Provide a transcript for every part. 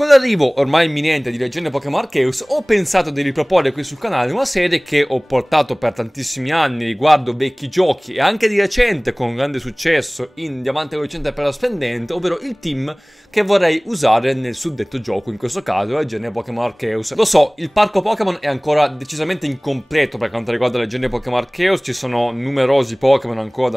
Con l'arrivo ormai imminente di Leggende Pokémon Arceus ho pensato di riproporre qui sul canale una serie che ho portato per tantissimi anni riguardo vecchi giochi e anche di recente con grande successo in Diamante Lucente per la Splendente, ovvero il team che vorrei usare nel suddetto gioco, in questo caso Leggende Pokémon Arceus. Lo so, il parco Pokémon è ancora decisamente incompleto per quanto riguarda Leggende Pokémon Arceus, ci sono numerosi Pokémon ancora da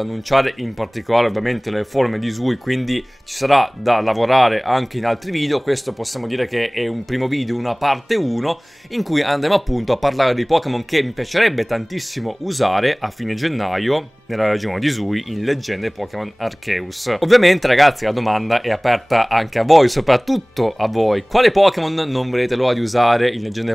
annunciare, in particolare ovviamente le forme di Sui, quindi ci sarà da lavorare anche in altri video, questo possiamo possiamo dire che è un primo video, una parte 1, in cui andremo appunto a parlare di Pokémon che mi piacerebbe tantissimo usare a fine gennaio nella regione di Sui in leggende Pokémon Arceus. Ovviamente ragazzi la domanda è aperta anche a voi, soprattutto a voi. Quale Pokémon non volete l'ora di usare in leggende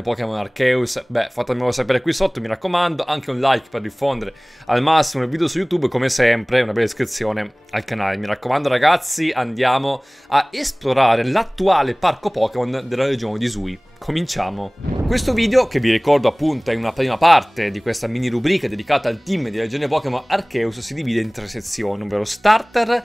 Pokémon Arceus? Beh, fatemelo sapere qui sotto, mi raccomando, anche un like per diffondere al massimo il video su YouTube, come sempre una bella iscrizione al canale. Mi raccomando ragazzi, andiamo a esplorare l'attuale parco Pokémon della regione di Sui. Cominciamo! Questo video, che vi ricordo appunto è una prima parte di questa mini rubrica dedicata al team di Leggende Pokémon Arceus, si divide in tre sezioni, ovvero starter,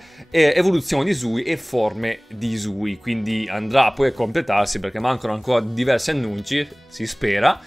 evoluzione di Sui e forme di Sui, quindi andrà poi a completarsi perché mancano ancora diversi annunci, si spera,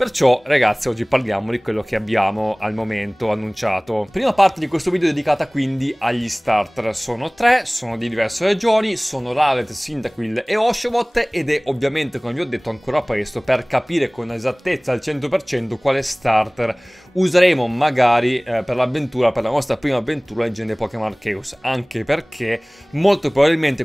Perciò ragazzi oggi parliamo di quello che abbiamo al momento annunciato. Prima parte di questo video è dedicata quindi agli starter. Sono tre, sono di diverse regioni, sono Rowlet, Cyndaquil e Oshawott ed è ovviamente come vi ho detto ancora presto per capire con esattezza al 100% quale starter useremo magari eh, per l'avventura, per la nostra prima avventura in genere Pokémon Arceus. Anche perché molto probabilmente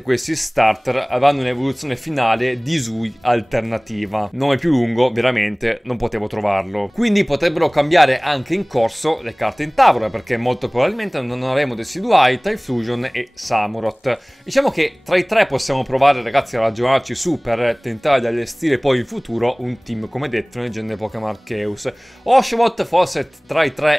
questi starter avranno un'evoluzione finale di Sui alternativa. Nome più lungo, veramente, non può potevo trovarlo. Quindi potrebbero cambiare anche in corso le carte in tavola, perché molto probabilmente non avremo Decidueye, Typhlosion e Samurott. Diciamo che tra i tre possiamo provare, ragazzi, a ragionarci su per tentare di allestire poi in futuro un team, come detto, nel genere Pokémon Arceus. Oshawott forse tra i tre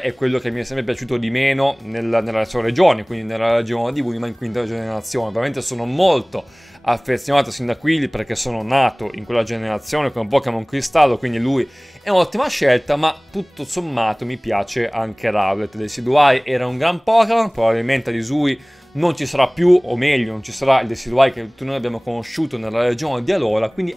è quello che mi è sempre piaciuto di meno nel, nella sua regione, quindi nella regione di Wii, ma in quinta generazione. Ovviamente sono molto affezionato sin da qui perché sono nato in quella generazione con Pokémon Cristallo, quindi lui è un'ottima scelta, ma tutto sommato mi piace anche Rowlet. Decidueye era un gran Pokémon, probabilmente di Sui non ci sarà più, o meglio, non ci sarà il Decidueye che tutti noi abbiamo conosciuto nella regione di Alola, quindi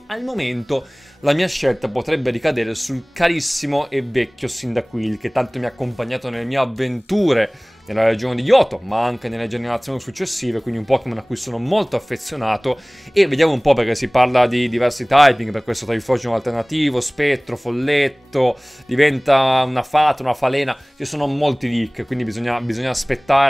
al momento la mia scelta potrebbe ricadere sul carissimo e vecchio Cyndaquil, che tanto mi ha accompagnato nelle mie avventure nella regione di Yoto, ma anche nelle generazioni successive, quindi un Pokémon a cui sono molto affezionato. E vediamo un po' perché si parla di diversi typing, per questo Typhlosion alternativo, spettro, folletto, diventa una fata, una falena, ci sono molti leak, quindi bisogna, bisogna aspettare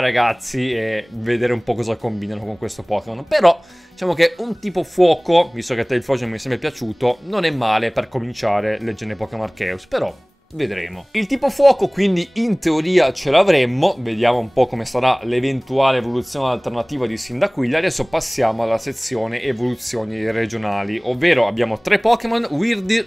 ragazzi e vedere un po' cosa combinano con questo Pokémon. Però diciamo che un tipo fuoco, visto che Typhlosion mi è sempre piaciuto, non è male per cominciare leggende Pokémon Arceus, però vedremo. Il tipo fuoco quindi in teoria ce l'avremmo, vediamo un po' come sarà l'eventuale evoluzione alternativa di Sindaquilla. Adesso passiamo alla sezione evoluzioni regionali, ovvero abbiamo tre Pokémon, Weirdir,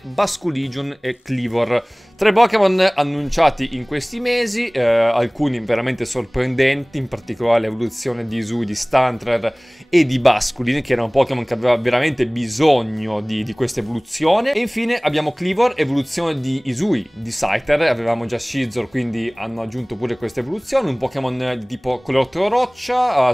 Basculegion e Cleavor. Tre Pokémon annunciati in questi mesi, eh, alcuni veramente sorprendenti, in particolare l'evoluzione di Isui, di Stantler e di Basculin, che era un Pokémon che aveva veramente bisogno di, di questa evoluzione. E infine abbiamo Cleavor, evoluzione di Isui, di Scyther, avevamo già Scizor, quindi hanno aggiunto pure questa evoluzione, un Pokémon di tipo Coleottero Roccia, ha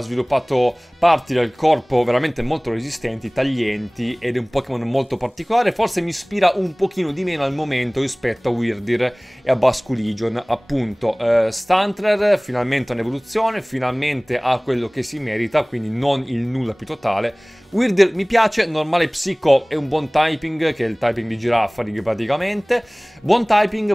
sviluppato parti del corpo veramente molto resistenti, taglienti, ed è un Pokémon molto particolare, forse mi ispira un pochino di meno al momento rispetto a Weird Weirdir e a Basculegion, appunto. Eh, Stantler finalmente ha un'evoluzione, finalmente ha quello che si merita, quindi non il nulla più totale. Weirdir mi piace, normale Psico è un buon typing, che è il typing di giraffa praticamente. Buon typing,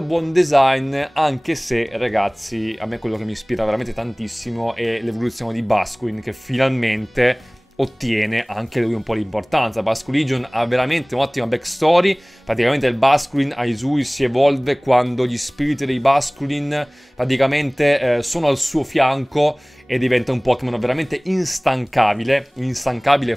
buon design, anche se ragazzi, a me quello che mi ispira veramente tantissimo è l'evoluzione di Basquin, che finalmente ottiene anche lui un po' l'importanza. Basculegion ha veramente un'ottima backstory, praticamente il Basculin a Isui si evolve quando gli spiriti dei Basculin praticamente eh, sono al suo fianco e diventa un Pokémon veramente instancabile, instancabile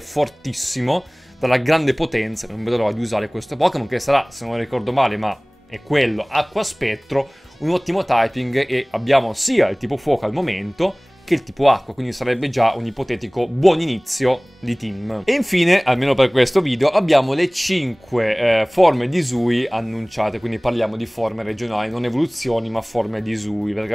fortissimo, dalla grande potenza, non vedo l'ora di usare questo Pokémon che sarà, se non ricordo male, ma è quello, Acqua Spettro, un ottimo typing e abbiamo sia il tipo fuoco al momento che il tipo acqua, quindi sarebbe già un ipotetico buon inizio di team. E infine, almeno per questo video, abbiamo le 5 eh, forme di Sui annunciate, quindi parliamo di forme regionali, non evoluzioni ma forme di Sui, perché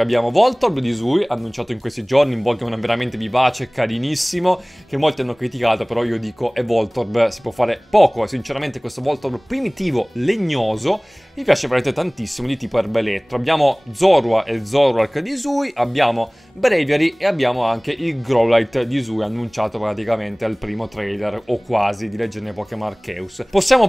abbiamo Voltorb di Sui, annunciato in questi giorni, un Pokémon veramente vivace, carinissimo, che molti hanno criticato, però io dico è Voltorb, si può fare poco, sinceramente questo Voltorb primitivo, legnoso, mi piace veramente tantissimo di tipo erba elettro. Abbiamo Zorua e Zoroark di Sui, abbiamo Braviary e abbiamo anche il Growlite di Sui annunciato praticamente al primo trailer o quasi di Leggende Pokémon Arceus. Possiamo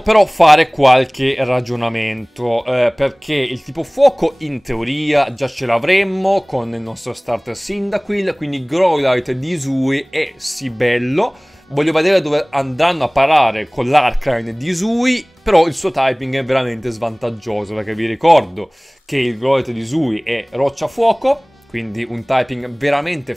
però fare qualche ragionamento eh, perché il tipo fuoco in teoria già ce l'avremmo con il nostro starter Cyndaquil, quindi Growlite di Sui e Sibello Voglio vedere dove andranno a parare con l'Arcline di Sui, però il suo typing è veramente svantaggioso, perché vi ricordo che il Growlite di Sui è roccia fuoco, quindi un typing veramente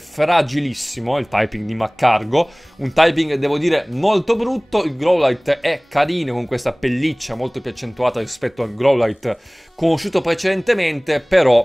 fragilissimo, il typing di Maccargo, un typing devo dire molto brutto, il Growlite è carino con questa pelliccia molto più accentuata rispetto al Growlite conosciuto precedentemente, però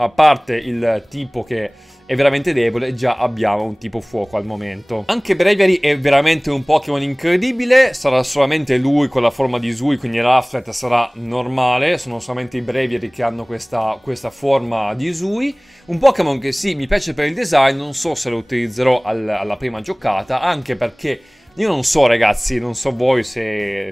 a parte il tipo che è veramente debole, già abbiamo un tipo fuoco al momento. Anche Braviary è veramente un Pokémon incredibile, sarà solamente lui con la forma di Sui, quindi Rafflet sarà normale, sono solamente i Braviary che hanno questa, questa forma di Sui. Un Pokémon che sì, mi piace per il design, non so se lo utilizzerò al, alla prima giocata, anche perché... Io non so ragazzi, non so voi se,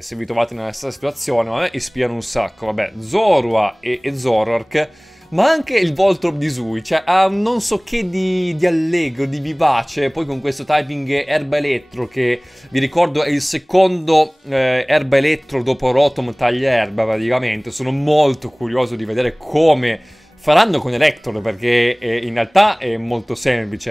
se vi trovate nella stessa situazione, ma a me ispirano un sacco. Vabbè, Zorua e, e Zoroark ma anche il Voltron di Sui, cioè ha un non so che di, di, allegro, di vivace, poi con questo typing erba elettro che vi ricordo è il secondo eh, erba elettro dopo Rotom taglia erba praticamente, sono molto curioso di vedere come faranno con Electrode perché eh, in realtà è molto semplice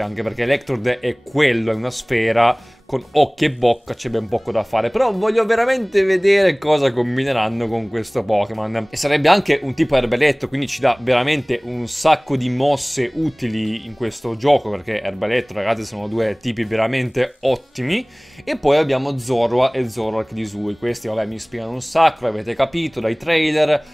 anche perché Electrode è quello, è una sfera con occhi e bocca c'è ben poco da fare. Però voglio veramente vedere cosa combineranno con questo Pokémon. E sarebbe anche un tipo erbeletto, quindi ci dà veramente un sacco di mosse utili in questo gioco, perché erbeletto, ragazzi, sono due tipi veramente ottimi. E poi abbiamo Zorua e Zoroark di Sui. Questi, vabbè, mi ispirano un sacco, avete capito dai trailer,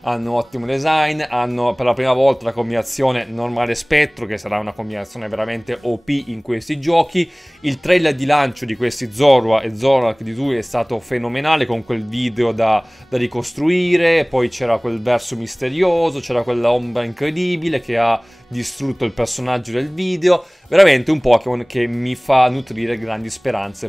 hanno ottimo design, hanno per la prima volta la combinazione normale spettro, che sarà una combinazione veramente OP in questi giochi. Il trailer di lancio di di questi Zorua e Zorak di Tui è stato fenomenale con quel video da, da ricostruire, poi c'era quel verso misterioso, c'era quella ombra incredibile che ha distrutto il personaggio del video, veramente un Pokémon che mi fa nutrire grandi speranze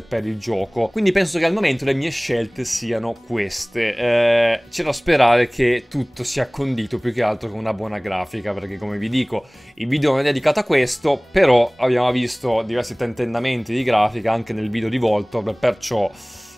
per il gioco. Quindi penso che al momento le mie scelte siano queste. Eh, c'è da sperare che tutto sia condito più che altro con una buona grafica, perché come vi dico, il video non è dedicato a questo, però abbiamo visto diversi tentennamenti di grafica anche nel video di Voltor, perciò...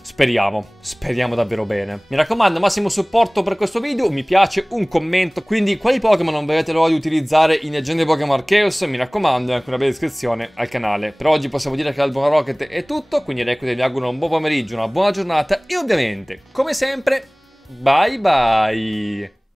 Speriamo, speriamo davvero bene. Mi raccomando, massimo supporto per questo video, mi piace, un commento. Quindi, quali Pokémon non vedete l'ora di utilizzare in Leggende Pokémon Arceus? Mi raccomando, anche una bella iscrizione al canale. Per oggi possiamo dire che l'album Rocket è tutto, quindi ecco vi auguro un buon pomeriggio, una buona giornata e ovviamente, come sempre, bye bye!